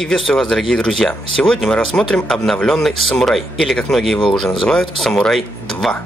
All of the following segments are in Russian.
Приветствую вас, дорогие друзья! Сегодня мы рассмотрим обновленный Самурай, или как многие его уже называют, Самурай 2.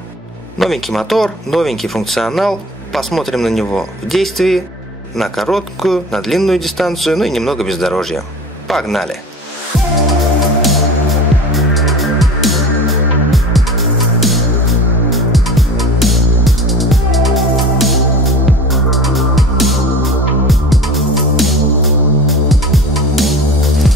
Новенький мотор, новенький функционал, посмотрим на него в действии, на короткую, на длинную дистанцию, ну и немного бездорожья. Погнали!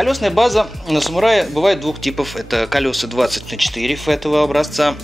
Колесная база на Самурае бывает двух типов. Это колеса 20 на 4 фетового образца.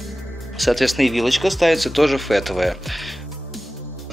Соответственно, и вилочка ставится тоже фетовая.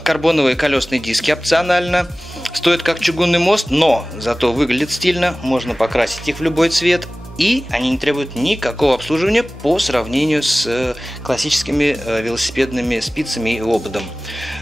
Карбоновые колесные диски опционально. Стоят как чугунный мост, но зато выглядит стильно. Можно покрасить их в любой цвет. И они не требуют никакого обслуживания по сравнению с э, классическими э, велосипедными спицами и ободом.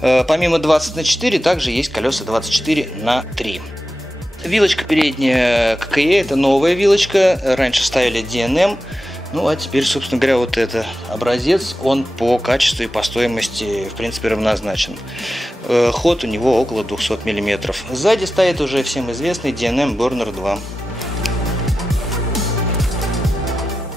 Э, помимо 20 на 4 также есть колеса 24 на 3. Вилочка передняя ККЕ, это новая вилочка. Раньше ставили DNM. Ну, а теперь, собственно говоря, вот это образец, он по качеству и по стоимости, в принципе, равнозначен. Э, ход у него около 200 мм. Сзади стоит уже всем известный DNM Burner 2.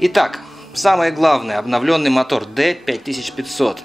Итак, самое главное, обновленный мотор D5500.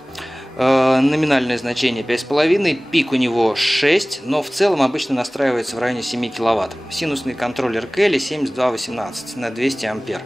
Э, номинальное значение 5,5, пик у него 6, но в целом обычно настраивается в районе 7 кВт. Синусный контроллер Келли 7218 на 200 ампер.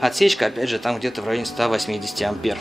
Отсечка, опять же, там где-то в районе 180 ампер.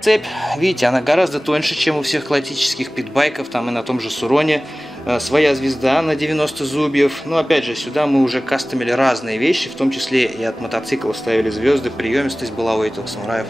Цепь, видите, она гораздо тоньше, чем у всех классических питбайков, там и на том же Суроне. Э, своя звезда на 90 зубьев. Но опять же, сюда мы уже кастомили разные вещи, в том числе и от мотоцикла ставили звезды. Приемистость была у этих самураев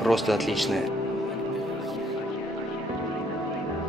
просто отличная.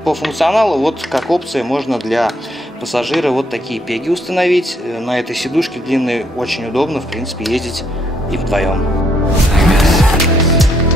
По функционалу, вот как опция, можно для пассажира вот такие пеги установить. Э, на этой сидушке длинной очень удобно, в принципе, ездить и вдвоем.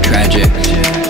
Tragic.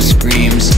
screams.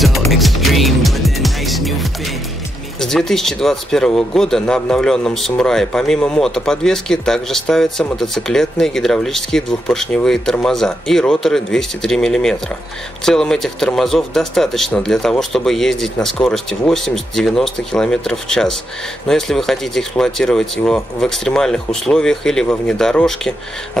So extreme with a nice new fit. С 2021 года на обновленном Самурае помимо мотоподвески также ставятся мотоциклетные гидравлические двухпоршневые тормоза и роторы 203 мм. В целом этих тормозов достаточно для того, чтобы ездить на скорости 80-90 км в час. Но если вы хотите эксплуатировать его в экстремальных условиях или во внедорожке, а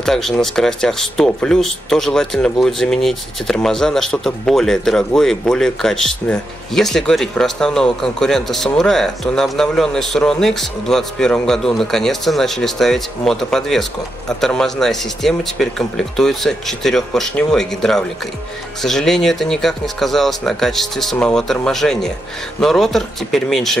также на скоростях 100+, то желательно будет заменить эти тормоза на что-то более дорогое и более качественное. Если говорить про основного конкурента Самурая, Китая, то на обновленный Suron X в 2021 году наконец-то начали ставить мотоподвеску, а тормозная система теперь комплектуется четырехпоршневой гидравликой. К сожалению, это никак не сказалось на качестве самого торможения, но ротор теперь меньше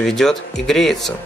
ведет и греется.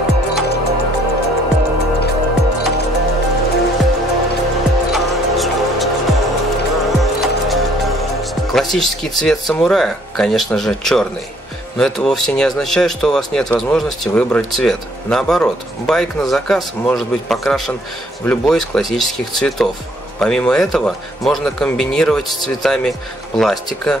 Классический цвет самурая, конечно же, черный. Но это вовсе не означает, что у вас нет возможности выбрать цвет. Наоборот, байк на заказ может быть покрашен в любой из классических цветов. Помимо этого, можно комбинировать с цветами пластика,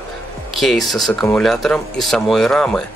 кейса с аккумулятором и самой рамы.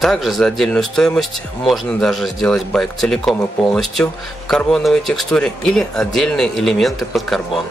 Также за отдельную стоимость можно даже сделать байк целиком и полностью в карбоновой текстуре или отдельные элементы под карбон.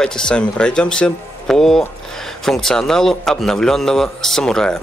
Давайте сами пройдемся по функционалу обновленного самурая.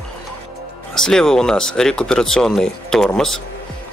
Слева у нас рекуперационный тормоз,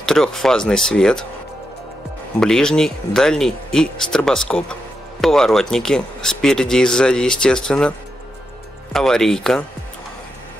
трехфазный свет, ближний, дальний и стробоскоп. Поворотники спереди и сзади, естественно. Аварийка.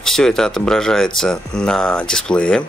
Все это отображается на дисплее.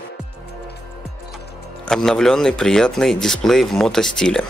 Обновленный приятный дисплей в мотостиле.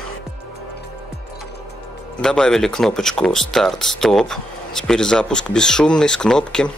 Добавили кнопочку старт-стоп. Теперь запуск бесшумный с кнопки.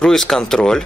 Круиз-контроль,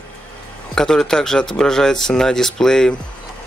который также отображается на дисплее.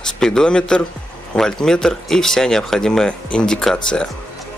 Спидометр, вольтметр и вся необходимая индикация.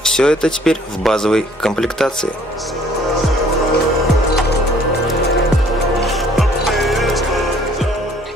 Все это теперь в базовой комплектации.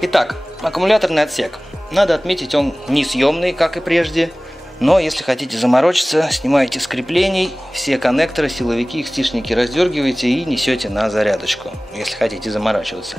Итак, аккумуляторный отсек. Надо отметить, он несъемный, как и прежде. Но если хотите заморочиться, снимаете с креплений, все коннекторы, силовики, стишники раздергиваете и несете на зарядочку, если хотите заморачиваться.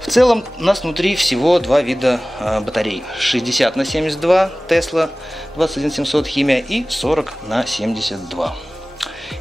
В целом у нас внутри всего два вида э, батарей. 60 на 72 Tesla 21700 химия и 40 на 72.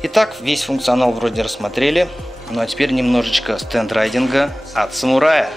Итак, весь функционал вроде рассмотрели. Ну а теперь немножечко стендрайдинга от самурая.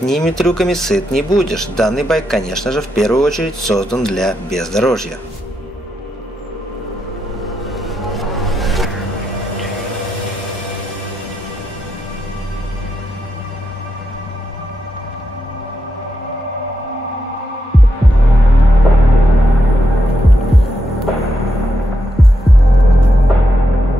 Одними трюками сыт не будешь. Данный байк, конечно же, в первую очередь создан для бездорожья.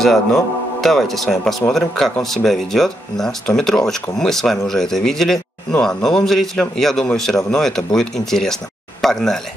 Заодно давайте с вами посмотрим, как он себя ведет на 100-метровочку. Мы с вами уже это видели, ну а новым зрителям, я думаю, все равно это будет интересно. Погнали!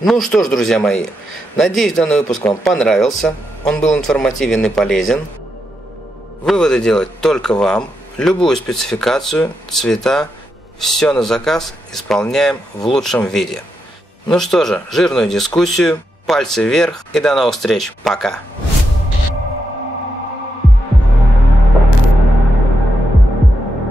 Ну что ж, друзья мои, надеюсь, данный выпуск вам понравился. Он был информативен и полезен. Выводы делать только вам. Любую спецификацию, цвета, Все на заказ исполняем в лучшем виде. Ну что же, жирную дискуссию, пальцы вверх и до новых встреч. Пока.